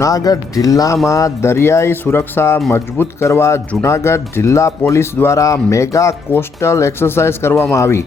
જૂનાગઢ જિલ્લામાં દરિયાઈ સુરક્ષા મજબૂત કરવા જૂનાગઢ જિલ્લા પોલીસ દ્વારા મેગા કોસ્ટલ એક્સરસાઇઝ કરવામાં આવી,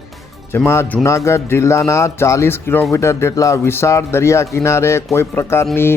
જેમાં જૂનાગઢ જિલ્લાના ચાલીસ કિલોમીટર જેટલા વિશાળ દરિયા કિનારે કોઈ પ્રકારની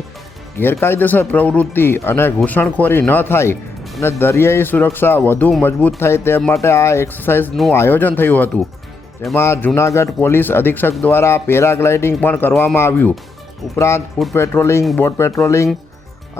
ગેરકાયદેસર પ્રવૃત્તિ અને ઘૂસણખોરી ન થાય અને દરિયાઈ સુરક્ષા વધુ મજબૂત થાય તે માટે આ એક્સરસાઇઝનું આયોજન થયું હતું. જેમાં જૂનાગઢ પોલીસ અધિક્ષક દ્વારા પેરાગ્લાઇડિંગ પણ કરવામાં આવ્યું. ઉપરાંત ફૂડ પેટ્રોલિંગ, બોટ પેટ્રોલિંગ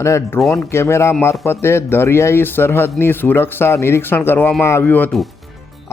અને ડ્રોન કેમેરા મારફતે દરિયાઈ સરહદની સુરક્ષા નિરીક્ષણ કરવામાં આવ્યું હતું.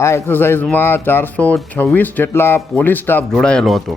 આ એક્સરસાઇઝમાં ચારસો છવ્વીસ જેટલા પોલીસ સ્ટાફ જોડાયેલો હતો.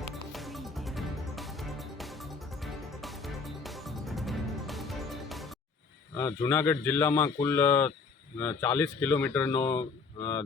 જુનાગઢ જિલ્લામાં કુલ ચાલીસ કિલોમીટરનો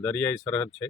દરિયાઈ સરહદ છે.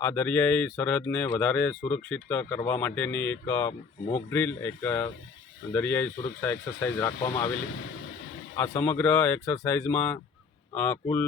આ દરિયાઈ સરહદને વધારે સુરક્ષિત કરવા માટેની એક મોક ડ્રીલ, એક દરિયાઈ સુરક્ષા એક્સરસાઇઝ રાખવામાં આવેલી. આ સમગ્ર એક્સરસાઇઝમાં કુલ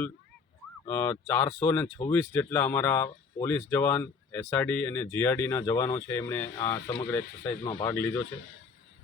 ચારસો ને છવ્વીસ જેટલા અમારા પોલીસ જવાન એસઆરડી અને જીઆરડીના જવાનો છે એમણે આ સમગ્ર એક્સરસાઇઝમાં ભાગ લીધો છે.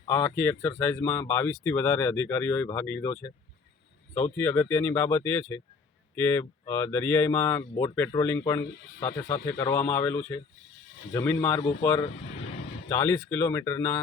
આ આખી એક્સરસાઇઝમાં બાવીસથી વધારે અધિકારીઓએ ભાગ લીધો છે. સૌથી અગત્યની બાબત એ છે કે દરિયાઈમાં બોટ પેટ્રોલિંગ પણ સાથે સાથે કરવામાં આવેલું છે. જમીન માર્ગ ઉપર ચાલીસ કિલોમીટરના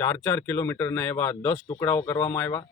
ચાર ચાર કિલોમીટરના એવા દસ ટુકડાઓ કરવામાં આવ્યા,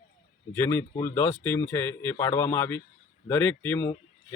જેની કુલ દસ ટીમ છે એ પાડવામાં આવી. દરેક ટીમ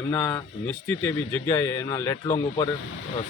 એમના નિશ્ચિત એવી જગ્યાએ એમના લેટલોંગ ઉપર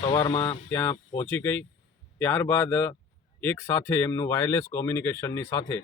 સવારમાં ત્યાં પહોંચી ગઈ. ત્યારબાદ એક સાથે એમનું વાયરલેસ કોમ્યુનિકેશનની સાથે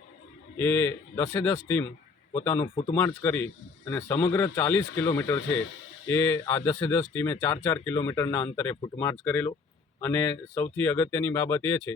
એ દસે દસ ટીમ પોતાનું ફૂટમાર્ચ કરી અને સમગ્ર ચાલીસ કિલોમીટર છે એ આ દસે દસ ટીમે ચાર ચાર કિલોમીટરના અંતરે ફૂટમાર્ચ કરેલો. અને સૌથી અગત્યની બાબત એ છે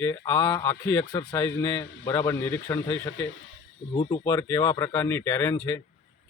કે આ આખી એક્સરસાઇઝને બરાબર નિરીક્ષણ થઈ શકે. રૂટ ઉપર કેવા પ્રકારની ટેરેન છે,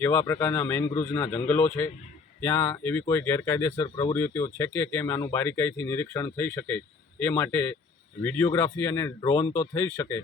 કેવા પ્રકારના મેનગ્રુવ્સના જંગલો છે, ત્યાં એવી કોઈ ગેરકાયદેસર પ્રવૃત્તિઓ છે કે કેમ આનું બારીકાઈથી નિરીક્ષણ થઈ શકે, એ માટે વિડીયોગ્રાફી અને ડ્રોન તો થઈ શકે.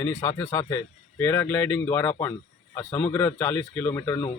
એની સાથે સાથે પેરાગ્લાઇડિંગ દ્વારા પણ આ સમગ્ર ચાલીસ કિલોમીટરનું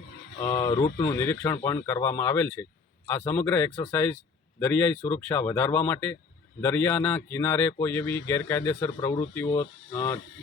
રૂટનું નિરીક્ષણ પણ કરવામાં આવેલ છે. આ સમગ્ર એક્સરસાઇઝ દરિયાઈ સુરક્ષા વધારવા માટે દરિયાના કિનારે કોઈ એવી ગેરકાયદેસર પ્રવૃત્તિઓ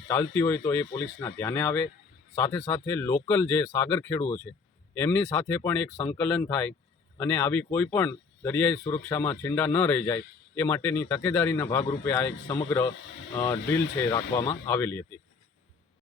ચાલતી હોય તો એ પોલીસના ધ્યાને આવે. સાથે સાથે લોકલ જે સાગર ખેડૂઓ છે, એમની સાથે પણ એક સંકલન થાય અને આવી કોઈ પણ દરિયાઈ સુરક્ષામાં છીંડા ન રહી જાય, એ માટેની તકેદારીના ભાગરૂપે આ એક સમગ્ર ડ્રીલ છે રાખવામાં આવેલી હતી.